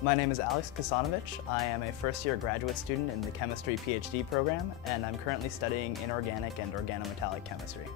My name is Alex Kosanovich. I am a first year graduate student in the chemistry PhD program and I'm currently studying inorganic and organometallic chemistry.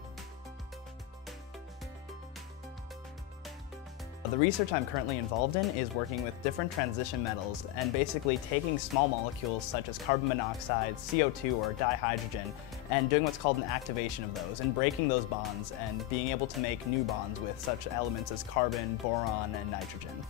The research I'm currently involved in is working with different transition metals and basically taking small molecules such as carbon monoxide, CO2 or dihydrogen and doing what's called an activation of those and breaking those bonds and being able to make new bonds with such elements as carbon, boron and nitrogen.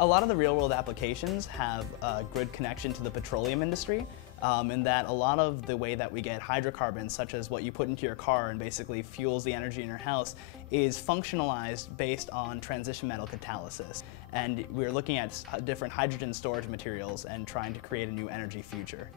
A lot of the real world applications have a good connection to the petroleum industry um, in that a lot of the way that we get hydrocarbons, such as what you put into your car and basically fuels the energy in your house, is functionalized based on transition metal catalysis. And we're looking at different hydrogen storage materials and trying to create a new energy future.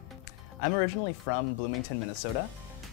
I'm originally from Bloomington, Minnesota.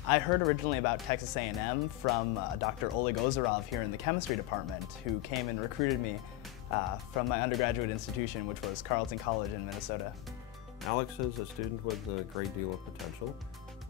I heard originally about Texas A&M from uh, Dr. Oleg Ozerov here in the chemistry department, who came and recruited me uh, from my undergraduate institution, which was Carleton College in Minnesota. Alex is a student with a great deal of potential.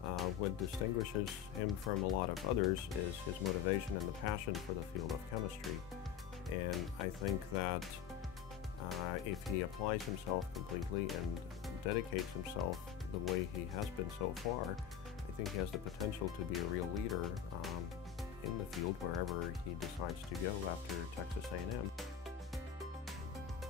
Uh, what distinguishes him from a lot of others is his motivation and the passion for the field of chemistry. And I think that uh, if he applies himself completely and dedicates himself the way he has been so far, I think he has the potential to be a real leader um, in the field wherever he decides to go after Texas A&M.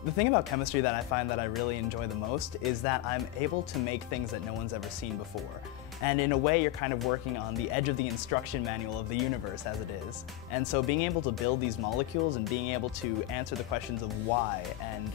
The thing about chemistry that I find that I really enjoy the most is that I'm able to make things that no one's ever seen before. And in a way, you're kind of working on the edge of the instruction manual of the universe as it is. And so being able to build these molecules and being able to answer the questions of why and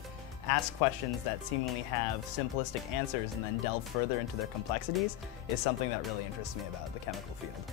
ask questions that seemingly have simplistic answers and then delve further into their complexities is something that really interests me about the chemical field.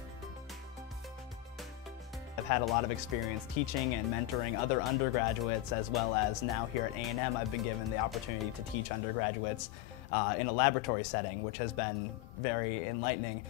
I've had a lot of experience teaching and mentoring other undergraduates as well as now here at A&M I've been given the opportunity to teach undergraduates uh, in a laboratory setting which has been very enlightening.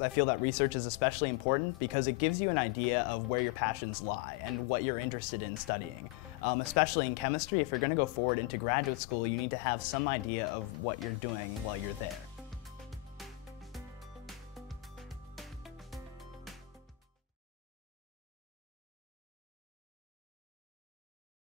I feel that research is especially important because it gives you an idea of where your passions lie and what you're interested in studying. Um, especially in chemistry, if you're going to go forward into graduate school, you need to have some idea of what you're doing while you're there.